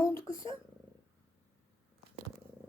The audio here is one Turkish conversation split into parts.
Ne oldu kızım?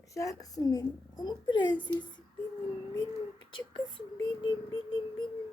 Güzel kızım benim. Pamuk prensesim benim, benim küçük kızım benim, benim, benim.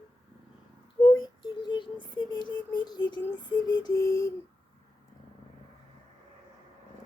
Oy ellerini severim, ellerini severim.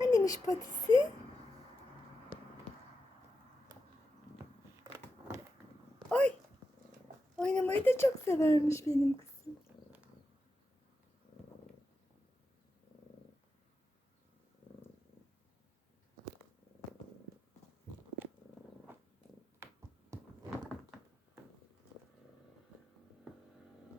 Annemiş patisi? Ay, oynamayı da çok severmiş benim kızım.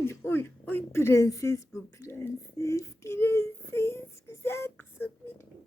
Oy oy oy prenses bu prenses prenses güzel kızım benim.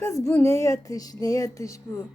Kız bu ne yatış ne yatış bu.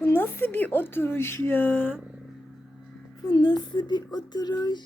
Bu nasıl bir oturuş ya? Bu nasıl bir oturuş?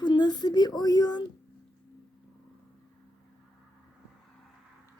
Bu nasıl bir oyun?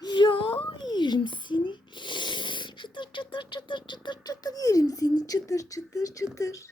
Ya yerim seni. Çıtır çıtır çıtır çıtır çıtır yerim seni. Çıtır çıtır çıtır.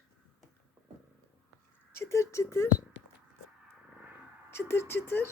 Çıtır çıtır. Çıtır çıtır.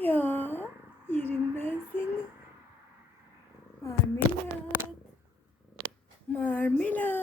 Ya yerim ben seni. Marmelat. Marmelat.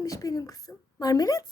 Annemiş benim kızım. Marmelat.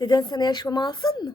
Deden sana yaşmamı alsın mı?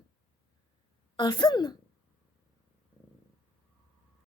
Alsın mı?